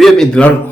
प्रिय मित्रांनो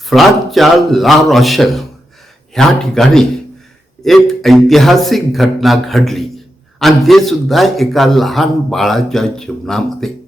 फ्रान्सच्या ला रॉशल ह्या ठिकाणी एक ऐतिहासिक घटना घडली. आणि ते सुद्धा एका लहान बाळाच्या जीवनामध्ये.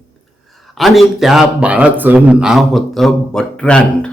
आणि त्या बाळाचं नाव होतं बट्रँड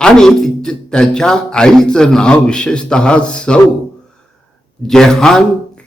आणि त्याच्या आईचं नाव विशेषत सौ जेहान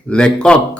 लेकॉक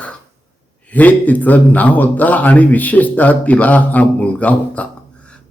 हे तिचं नाव होतं. आणि विशेषतः तिला हा मुलगा होता.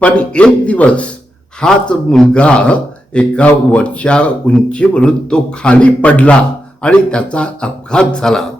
पण एक दिवस हाच मुलगा एका वरच्या उंचीवरून तो खाली पडला आणि त्याचा अपघात झाला.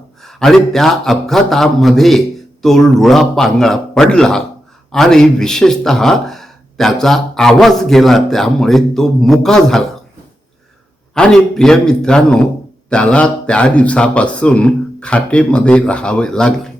आणि त्या अपघातामध्ये तो लुळा पांगळा पडला आणि विशेषत त्याचा आवाज गेला त्यामुळे तो मुका झाला. आणि प्रिय मित्रांनो त्याला त्या दिवसापासून खाटेमध्ये राहावे लागले.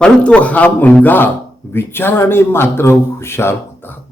परंतु हा मुलगा विचाराने मात्र हुशार होता.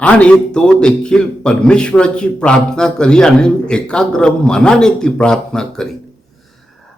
आणि तो देखील परमेश्वराची प्रार्थना करी आणि एकाग्र मनाने ती प्रार्थना करी.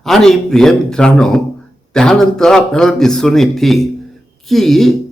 आणि प्रिय मित्रांनो त्यानंतर आपल्याला दिसून येते की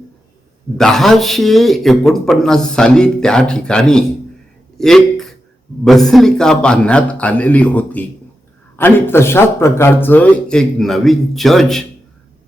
दहाशे एकोणपन्नास साली त्या ठिकाणी एक बसिलिका बांधण्यात आलेली होती. आणि तशाच प्रकारचं एक नवीन चर्च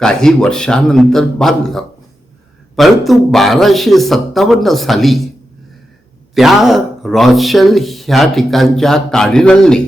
काही वर्षानंतर बांधलं. परंतु बाराशे सत्तावन्न साली त्या रॉशल ह्या ठिकाणच्या कार्डिनलने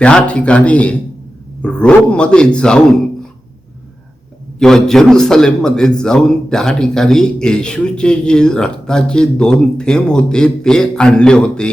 त्या ठिकाणी रोममध्ये जाऊन किंवा जेरुसलेममध्ये जाऊन त्या ठिकाणी येशूचे जे रक्ताचे दोन थेंब होते ते आणले होते.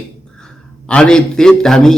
आणि ते त्यांनी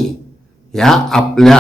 ह्या आपल्या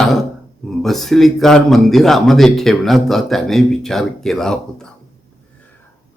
बसिलिका मंदिरामध्ये ठेवण्याचा त्याने विचार केला होता.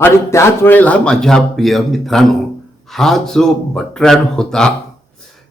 आणि त्याच वेळेला माझ्या प्रिय मित्रांनो हा जो बट्रँड होता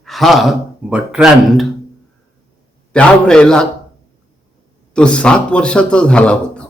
हा बट्रँड त्यावेळेला तो सात वर्षाचा झाला होता.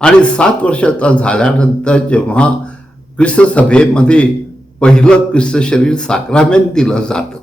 आणि सात वर्षाचा झाल्यानंतर जेव्हा ख्रिस्त सभेमध्ये पहिलं ख्रिस्त शरीर साक्रामेंट दिलं जातं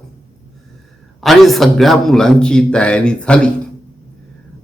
आणि सगळ्या मुलांची तयारी झाली.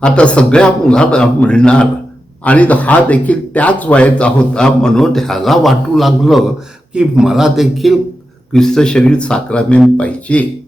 आता सगळ्या मुलांना मिळणार आणि हा देखील त्याच वयाचा होता म्हणून ह्याला वाटू लागलं की मला देखील ख्रिस्त शरीर साक्रामेंट पाहिजे.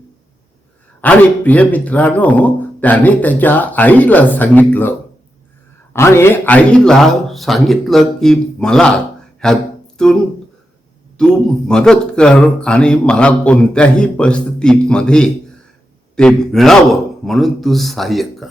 आणि प्रिय मित्रांनो त्याने त्याच्या आईला सांगितलं. आणि आईला सांगितलं की मला ह्यातून तू मदत कर आणि मला कोणत्याही परिस्थितीमध्ये ते मिळावं म्हणून तू सहाय्य कर.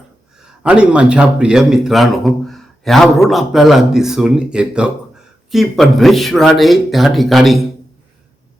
आणि माझ्या प्रिय मित्रांनो ह्यावरून आपल्याला दिसून येतं की परमेश्वराने त्या ठिकाणी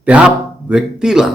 त्या व्यक्तीला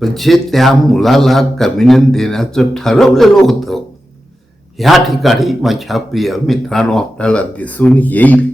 म्हणजे त्या मुलाला कम्युनियन देण्याचं ठरवलेलं होतं. ह्या ठिकाणी माझ्या प्रिय मित्रांनो आपल्याला दिसून येईल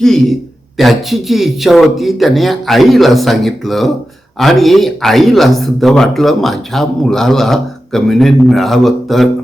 की त्याची जी इच्छा होती त्याने आईला सांगितलं आणि आईला सुद्धा वाटलं माझ्या मुलाला कम्युनियन मिळावं तर.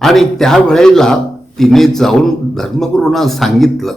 आणि त्यावेळेला तिने जाऊन धर्मगुरूंना सांगितलं.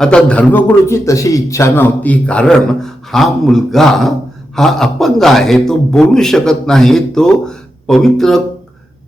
आता धर्मगुरूची तशी इच्छा नव्हती कारण हा मुलगा हा अपंग आहे तो बोलू शकत नाही तो पवित्र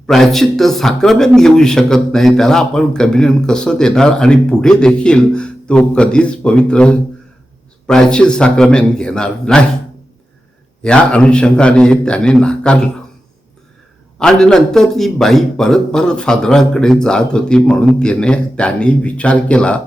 प्रायचित्त साक्रमेंट घेऊ शकत नाही. त्याला आपण कम्युनियन कसं देणार? आणि पुढे देखील तो कधीच पवित्र प्रायचित साक्रमेंट घेणार नाही. या अनुषंगाने त्याने नाकारलं. आणि नंतर ती बाई परत परत फादराकडे जात होती म्हणून तिने त्याने विचार केला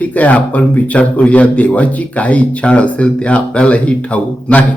ठीक आहे आपण विचार करूया. देवाची काय इच्छा असेल ते आपल्यालाही ठाऊक नाही.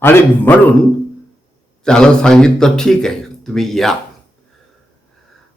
आणि म्हणून त्याला सांगितलं ठीक आहे तुम्ही या.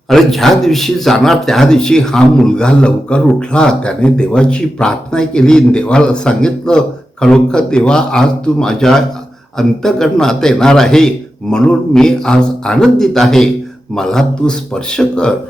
आणि ज्या दिवशी जाणार त्या दिवशी हा मुलगा लवकर उठला. त्याने देवाची प्रार्थना केली. देवाला सांगितलं खरोखर देवा आज तू माझ्या अंतकरणात येणार आहे. म्हणून मी आज आनंदित आहे. मला तू स्पर्श कर.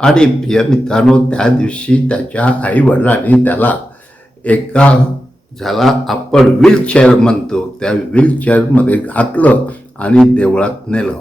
आणि प्रिय मित्रांनो त्या दिवशी त्याच्या आई वडिलांनी त्याला एका ज्याला आपण व्हीलचेअर म्हणतो त्या व्हीलचेअरमध्ये घातलं आणि देवळात नेलं.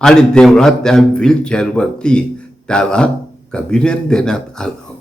आणि देवळात त्या व्हीलचेअरवरती त्याला कम्युनियन देण्यात आलं.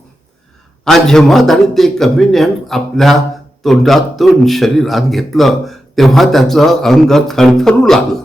आज जेव्हा त्याने ते कम्युनियन आपल्या तोंडातून शरीरात घेतलं तेव्हा त्याचं अंग थरथरू लागलं.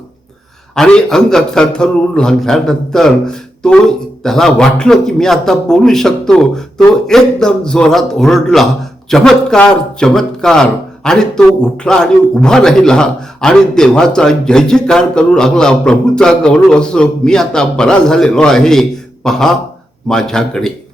आणि अंग थरथरू लागल्यानंतर तो त्याला वाटलं की मी आता बोलू शकतो. तो एकदम जोरात ओरडला चमत्कार चमत्कार. आणि तो उठला आणि उभा राहिला. आणि देवाचा जय जयकार करू लागला. प्रभूचा गौरव असो मी आता बरा झालेलो आहे. पहा माझ्याकडे.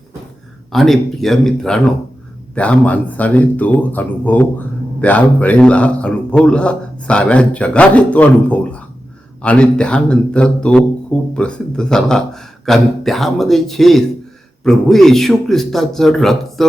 आणि प्रिय मित्रांनो त्या माणसाने तो अनुभव त्या वेळेला अनुभवला साऱ्या जगाने तो अनुभवला. आणि त्यानंतर तो खूप प्रसिद्ध झाला. कारण त्यामध्ये जे प्रभू येशू ख्रिस्ताचं रक्त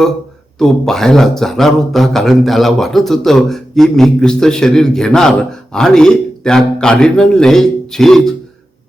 तो पाहायला जाणार होता. कारण त्याला वाटत होतं की मी ख्रिस्त शरीर घेणार. आणि त्या कार्डिनलने जे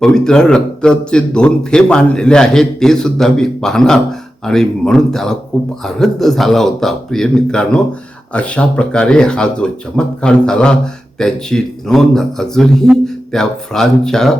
पवित्र रक्ताचे दोन थेंब आणलेले आहेत ते सुद्धा मी पाहणार. आणि म्हणून त्याला खूप आनंद झाला होता. प्रिय मित्रांनो अशा प्रकारे हा जो चमत्कार झाला त्याची नोंद अजूनही त्या फ्रान्सच्या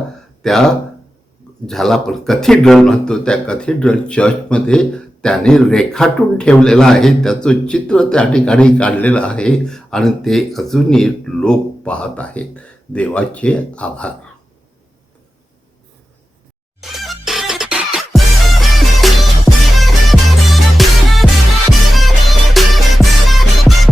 त्या झाला पण कथिड्रल म्हणतो त्या कथिड्रल चर्चमध्ये त्याने रेखाटून ठेवलेलं आहे. त्याचं चित्र त्या ठिकाणी काढलेलं आहे आणि ते अजूनही लोक पाहत आहेत. देवाचे आभार.